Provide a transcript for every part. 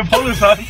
to apologize.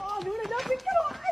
Oh, no, no, no, no, no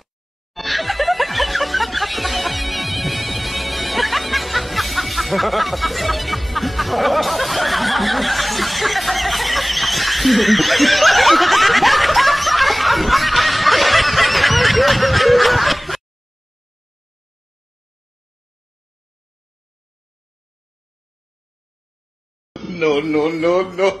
no, no, no, no.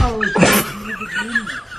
oh. Hello.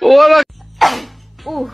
Olá. Uh.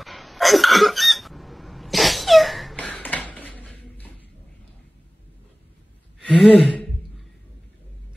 É?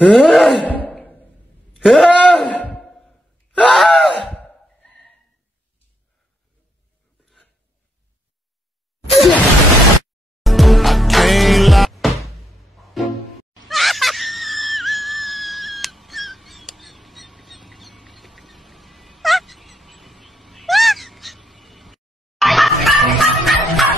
É? É?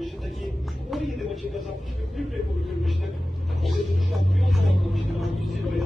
Başındaki 17 maçı kazanmış ve büyük rekoru kırmıştı. O sezonu şampiyon tamamlamıştı Marcos Silva'ya.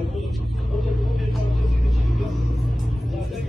O takımın bir parçasıydı Çiğdem. Zaten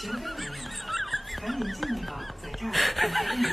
行，赶紧进去吧，在这儿等着你。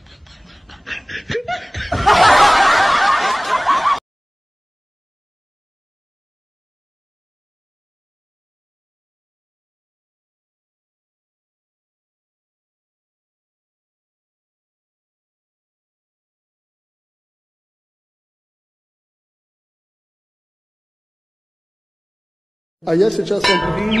А я сейчас вам...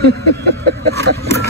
Ha ha ha ha ha.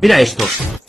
Mira estos.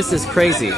This is crazy.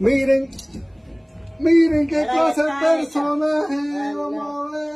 Miren, miren qué clase de personaje. Vamos a ver.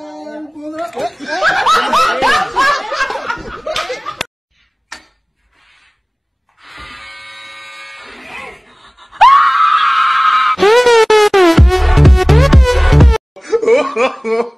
¡Aló!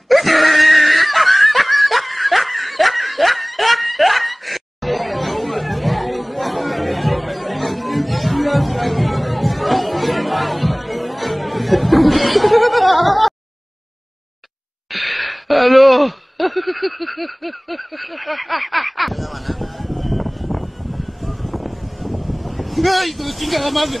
¡Ay, tu chingada madre!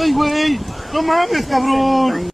¡Ay, güey! ¡No mames, cabrón!